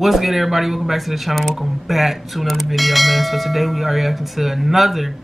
What's good everybody? Welcome back to the channel. Welcome back to another video, man. So today we are reacting to another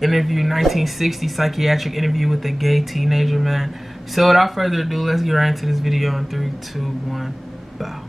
interview, 1960 psychiatric interview with a gay teenager, man. So without further ado, let's get right into this video in three, two, one, bow.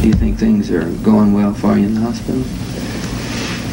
Do you think things are going well for you in the hospital?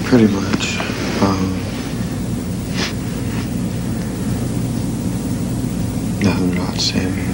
Pretty much. Um, outstanding.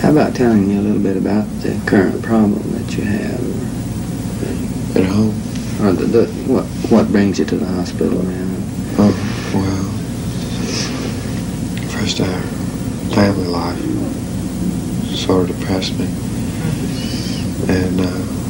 How about telling me a little bit about the current problem that you have, At home? or the, the what what brings you to the hospital now? Oh, well. First, our family life sort of depressed me. And, uh,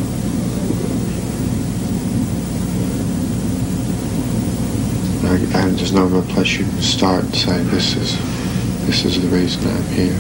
I, I there's no real place you can start and say this is this is the reason I'm here.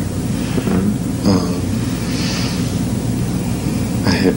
Um, I had,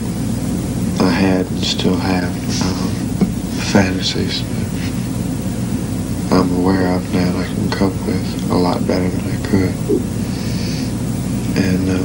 I had and still have um, fantasies that I'm aware of now and I can cope with a lot better than I could. And uh,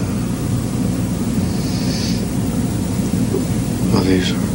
well, these are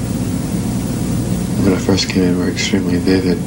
when I first came in were extremely vivid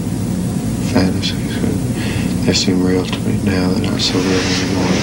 fantasies. And they seem real to me now. They're not so real anymore.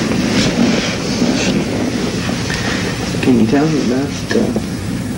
Can you tell me about uh,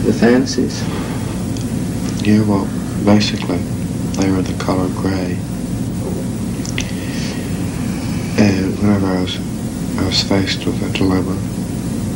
the fantasies? Yeah, well, basically, they were the color gray. And whenever I was, I was faced with a dilemma,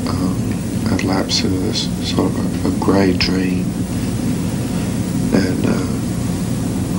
um, I'd lapse into this sort of a, a gray dream, and uh,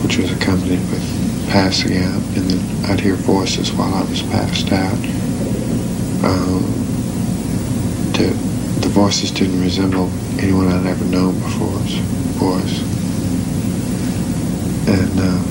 which was accompanied with passing out, and then I'd hear voices while I was passed out. Um, to, the voices didn't resemble anyone I'd ever known before's voice. And uh,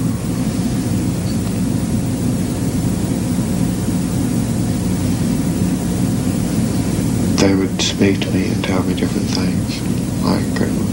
they would speak to me and tell me different things. Like, um,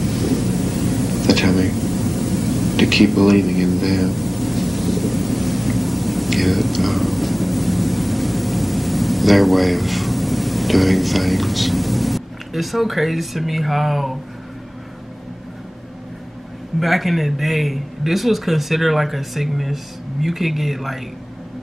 they tell me to keep believing in them. Yeah, um, their way of doing things. It's so crazy to me how back in the day, this was considered like a sickness. You could get like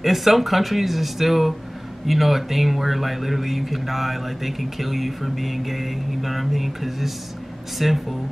in some countries it's still you know a thing where like literally you can die like they can kill you for being gay you know what i mean because it's sinful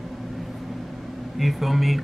you feel me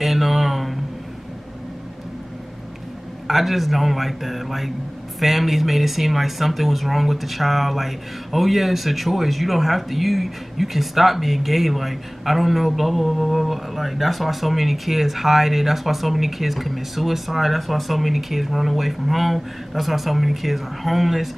and um i just don't like that. Like families made it seem like something was wrong with the child. Like oh yeah it's a choice. You don't have to you you can stop being gay. Like i don't know blah blah blah blah, blah. like that's why so many kids hide it. That's why so many kids commit suicide. That's why so many kids run away from home. That's why so many kids are homeless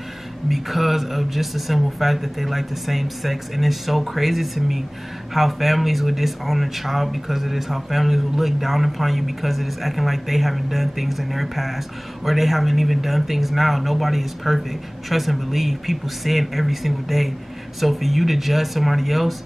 because of just the simple fact that they like the same sex. And it's so crazy to me how families would disown a child because of this how families would look down upon you because it is acting like they haven't done things in their past or they haven't even done things now. Nobody is perfect. Trust and believe. People sin every single day. So for you to judge somebody else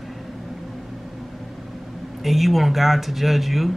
and you want god to judge you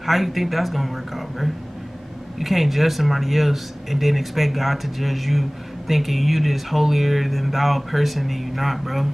how you think that's gonna work out bro you can't judge somebody else and then expect god to judge you thinking you this holier than thou person and you not, bro.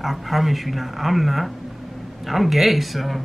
I promise you not. I'm not. I'm gay, so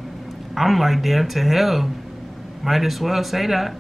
I'm like damn to hell. Might as well say that.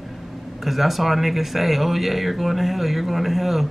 Cause that's all niggas say. Oh yeah, you're going to hell, you're going to hell.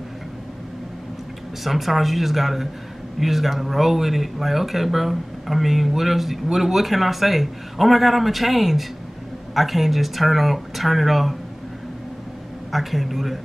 Sometimes you just gotta you just gotta roll with it. Like, okay, bro. I mean, what else what what can I say? Oh my god, I'ma change. I can't just turn on turn it off. I can't do that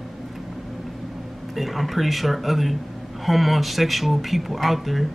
and I'm pretty sure other homosexual people out there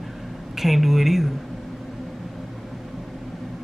can't do it either.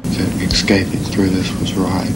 That escaping through this was right.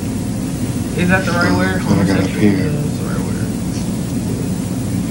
Is that the right Um, word? when I got up here. Yeah, that's the right.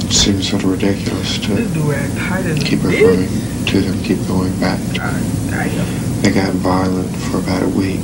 It seems sort of ridiculous to dude act tight as a keep bitch. referring to them, keep going back. God damn. They got violent for about a week.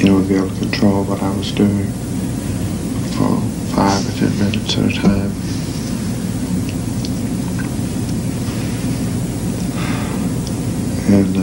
and I would be able to control what I was doing for five or ten minutes at a time. And uh,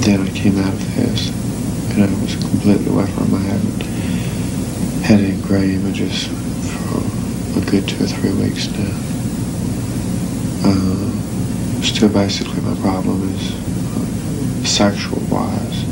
then I came out of this and I was completely wiped from I head. had any gray images for a good two or three weeks now. Uh, still basically my problem is sexual wise.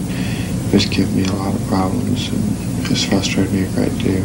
It's given me a lot of problems and it's frustrated me a great deal.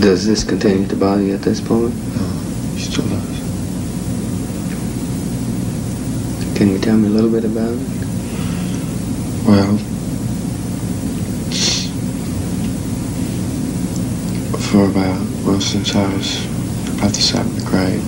Does this continue to bother you at this point? Uh, still does. Can you tell me a little bit about it? Well, for about, well, since I was about the seventh grade,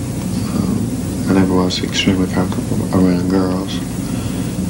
um, I never was extremely comfortable around girls,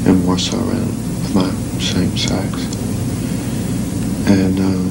and more so around my same sex. And um,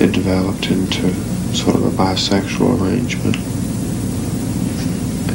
it developed into sort of a bisexual arrangement.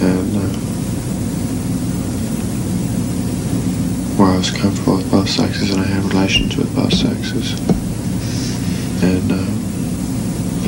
And uh, where I was comfortable with both sexes and I had relations with both sexes.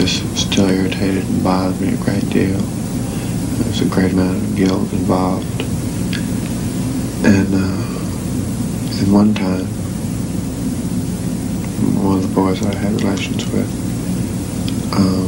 Uh, still irritated and bothered me a great deal. There was a great amount of guilt involved. And uh, at one time, one of the boys I had relations with um,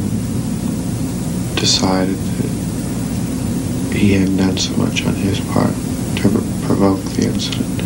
decided that he hadn't done so much on his part to provoke the incident.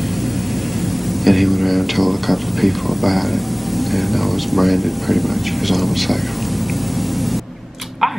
And he went around and told a couple of people about it, and I was branded pretty much as homosexual.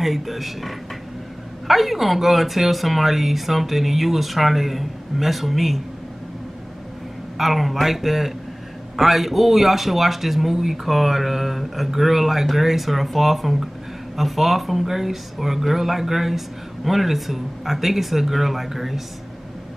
Hate that shit. How you gonna go and tell somebody something and you was trying to mess with me? I don't like that. I oh y'all should watch this movie called uh, A Girl Like Grace or A Fall from A Fall from Grace or A Girl Like Grace. One of the two. I think it's A Girl Like Grace.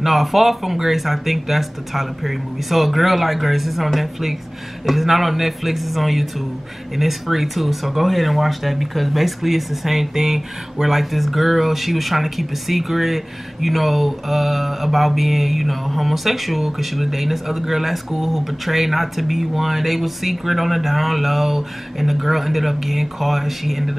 No, Fall from Grace, I think that's the Tyler Perry movie. So A Girl Like Grace is on Netflix. If it's not on Netflix, it's on YouTube. And it's free too. So go ahead and watch that because basically it's the same thing where like this girl, she was trying to keep a secret, you know, uh, about being, you know, homosexual because she was dating this other girl at school who betrayed not to be one. They was secret on the down low. And the girl ended up getting caught and she ended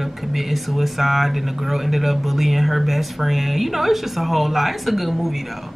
up committing suicide. And the girl ended up bullying her best friend. You know, it's just a whole lot. It's a good movie though.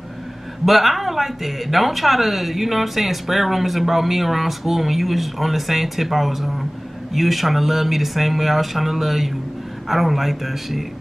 But I don't like that. Don't try to, you know what I'm saying, spread rumors about me around school when you was on the same tip I was on. You was trying to love me the same way I was trying to love you. I don't like that shit.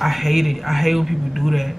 I hate it. I hate when people do that.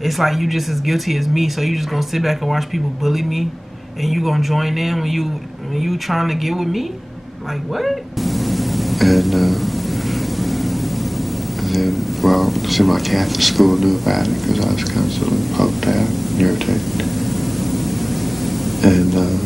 It's like you just as guilty as me, so you just gonna sit back and watch people bully me and you gonna join in when you when you trying to get with me? Like what? And uh, then, well, see, my Catholic school knew about it because I was constantly poked out and irritated. And uh,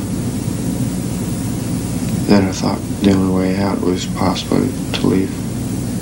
then I thought the only way out was possibly to leave,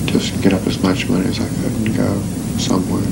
just get up as much money as I could and go somewhere.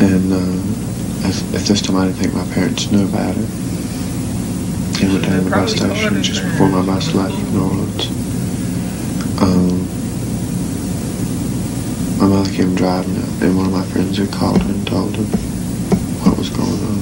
And uh, at, at this time, I didn't think my parents knew about it. Went down to the bus station just before my bus left New Orleans. Um, my mother came driving up, and one of my friends had called her and told her what was going on.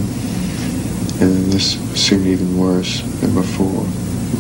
And then this seemed even worse than before.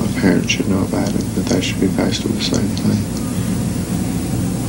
My parents should know about it, that they should be faced with the same thing.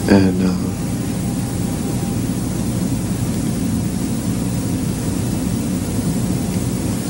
And uh,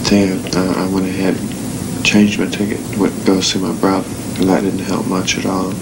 then uh, I went ahead and changed my ticket, went to go see my brother, and that didn't help much at all.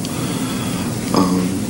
Um,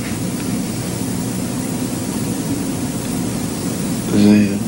then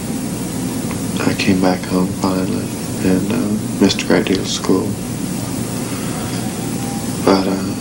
I came back home finally and uh, missed a great deal of school. But uh,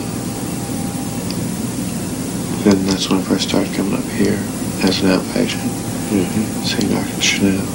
then that's when I first started coming up here as an outpatient, Mm-hmm. seeing Dr. Chanel.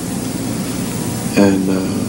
And uh,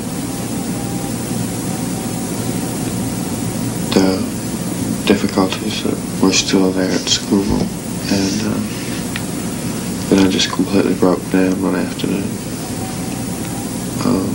the difficulties that were still there at school. And uh, then I just completely broke down one afternoon. Um,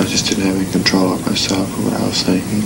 I just didn't have any control of myself or what I was thinking.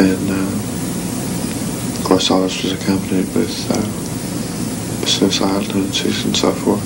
And uh, of course, all this was accompanied with uh, suicidal tendencies and so forth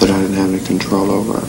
that I didn't have any control over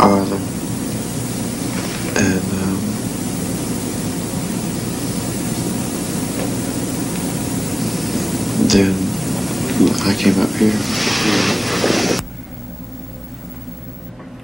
either. And um,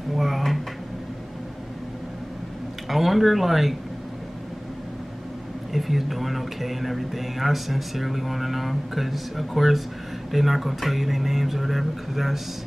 Wow. I wonder, like, if he's doing okay and everything. I sincerely want to know, because of course they're not gonna tell you their names or whatever, because that's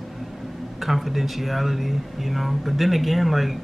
confidentiality, you know. But then again, like,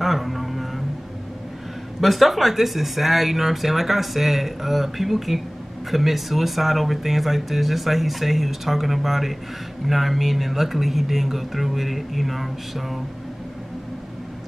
I don't know, man. But stuff like this is sad, you know what I'm saying? Like I said, uh, people can commit suicide over things like this. Just like he said he was talking about it, you know what I mean? And luckily he didn't go through with it, you know, so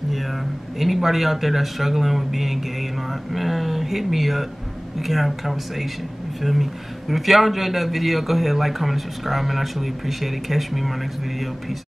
yeah. Anybody out there that's struggling with being gay and all man, hit me up. We can have a conversation. You feel me? But if y'all enjoyed that video, go ahead, like, comment, and subscribe, man. I truly appreciate it. Catch me in my next video. Peace.